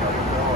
Thank you.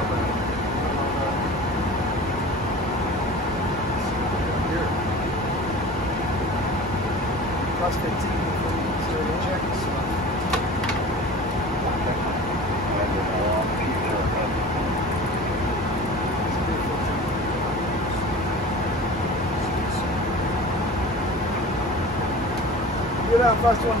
Last first one.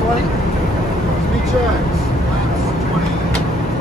20. Three checks. Last 20.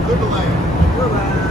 Good land. Good land.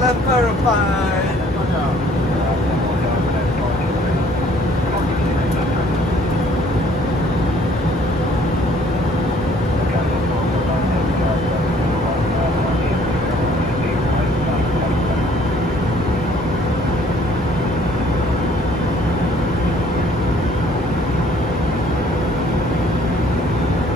left parapet.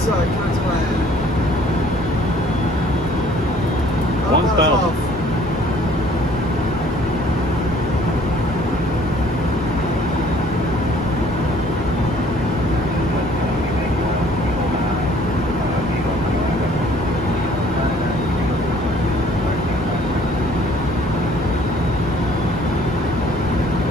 Sorry, cancel that. One thousand.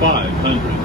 five hundred.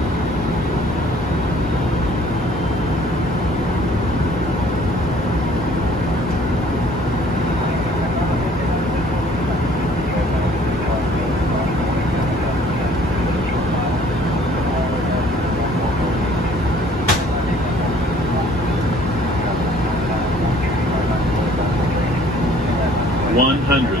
One hundred.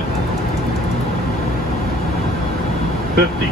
50,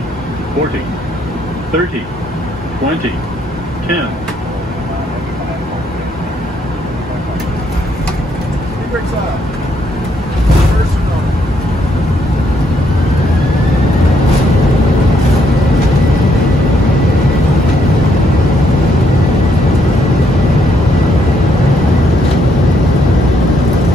40, 30, 20, 10,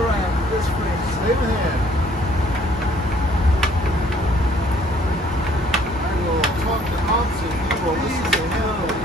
where I am this friend. I will talk to officers. You will listen to him.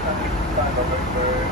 Thank you.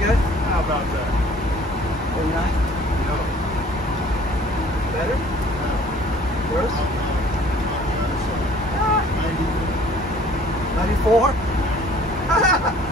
Good? How about that? 49? No. Better? No. Worse? Ah, 94?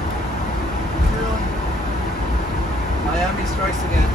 Miami strikes again.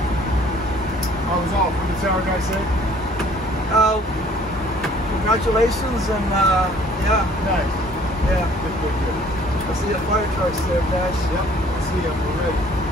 I was off. What did the tower guy say? Oh, congratulations and uh, yeah, Nice. yeah. Good, good, good. I see the fire trucks there, guys. Yep. I see ya. We're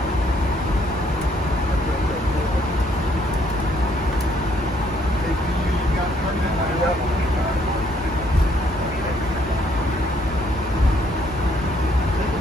Take it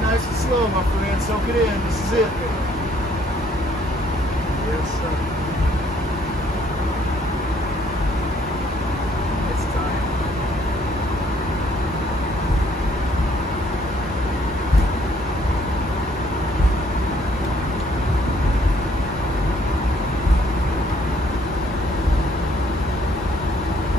nice and slow, my friend. Soak it in. This is it. Yes, sir.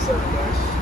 07, guys.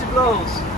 There she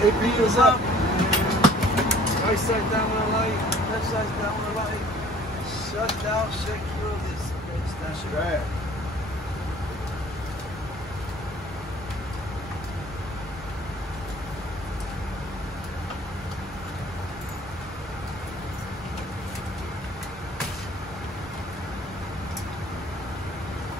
Right, AP is up. Right side down with a light, left side down with a light. Shut down, secure this extension. Bad.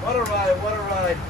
What a ride, what a ride.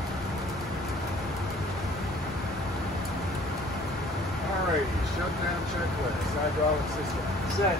Alrighty, shutdown checklist. Hydraulic system. Set,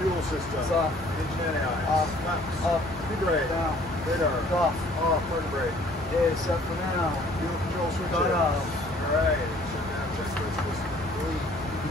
Fuel system. Off. Engine anti-ice. Off. Flaps. up, Speed brake. down, Radar. off, Off. Vertebrae. Yeah, set for now. Fuel control switch is. off. All right. Shut down checklist was complete.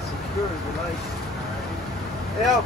Secure the light. All right. Yeah.